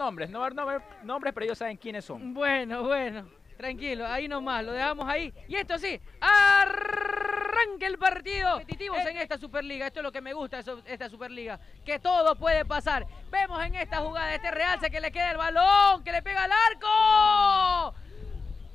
nombres, no dar nombres, pero ellos saben quiénes son. Bueno, bueno, tranquilo, ahí nomás, lo dejamos ahí. Y esto sí, arranque el partido. Competitivos en esta Superliga, esto es lo que me gusta de esta Superliga, que todo puede pasar. Vemos en esta jugada este Realce que le queda el balón, que le pega al arco.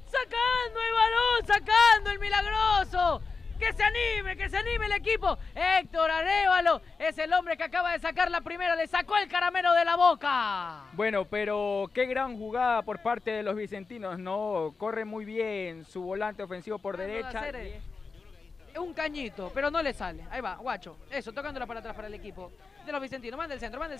Sacando el balón, sacando el milagroso. Que se anime, que se anime el equipo. Héctor Arevalo es el hombre que acaba de sacar la primera, le sacó el caramelo de la boca. Bueno, pero qué gran jugada por parte de los vicentinos, ¿no? Corre muy bien su volante ofensivo por derecha. Es un cañito, pero no le sale. Ahí va, guacho. Eso, tocándola para atrás para el equipo de los vicentinos. Manda el centro, manda el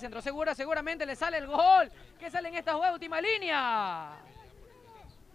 centro. Segura, seguramente le sale el gol. Que sale en esta jugada última línea.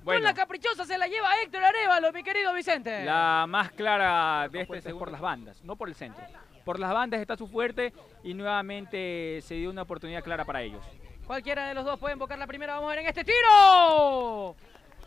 Con la caprichosa se la lleva Héctor Arevalo, mi querido Vicente. La más clara de este es por las bandas, no por el centro. Por las bandas está su fuerte y nuevamente se dio una oportunidad clara para ellos. Cualquiera de los dos puede invocar la primera. Vamos a ver en este tiro.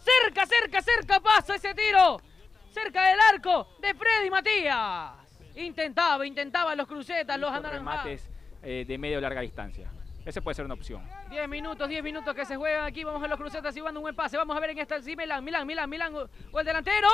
Cerca, cerca, cerca pasa ese tiro. Cerca del arco de Freddy Matías. Intentaba, intentaba los crucetas, los anaranjados. remates eh, de medio larga distancia. Ese puede ser una opción. 10 minutos, 10 minutos que se juegan aquí. Vamos a los crucetas y van un buen pase. Vamos a ver en esta. Sí, Milán, Milán, Milán, Milán. O el delantero.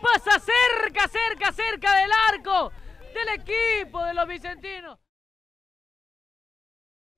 Pasa cerca, cerca, cerca del arco del equipo de los vicentinos.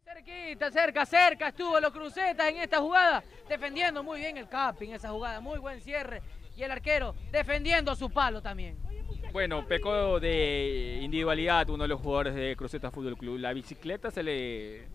Cerquita, cerca, cerca estuvo los crucetas en esta jugada. Defendiendo muy bien el capping esa jugada. Muy buen cierre. Y el arquero defendiendo su palo también. Bueno, pecó de individualidad uno de los jugadores de Cruceta Fútbol Club. La bicicleta se le,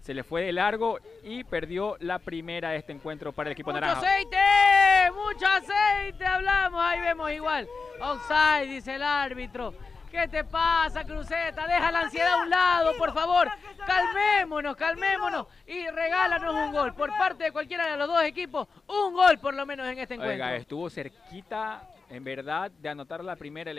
se le fue de largo y perdió la primera de este encuentro para el equipo ¡Mucho naranja. aceite! ¡Mucho aceite! Hablamos, ahí vemos igual. Offside, dice el árbitro. ¿Qué te pasa, Cruceta? Deja la ansiedad a un lado, por favor. Calmémonos, calmémonos y regálanos un gol. Por parte de cualquiera de los dos equipos, un gol por lo menos en este encuentro. Oiga, estuvo cerquita en verdad, de anotar la primera el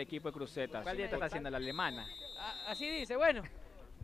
equipo de Cruzetas. ¿Cuál dieta está haciendo la alemana? Ah, así dice, bueno.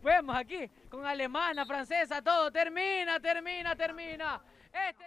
Vemos aquí, con alemana, francesa, todo. Termina, termina, termina. Este...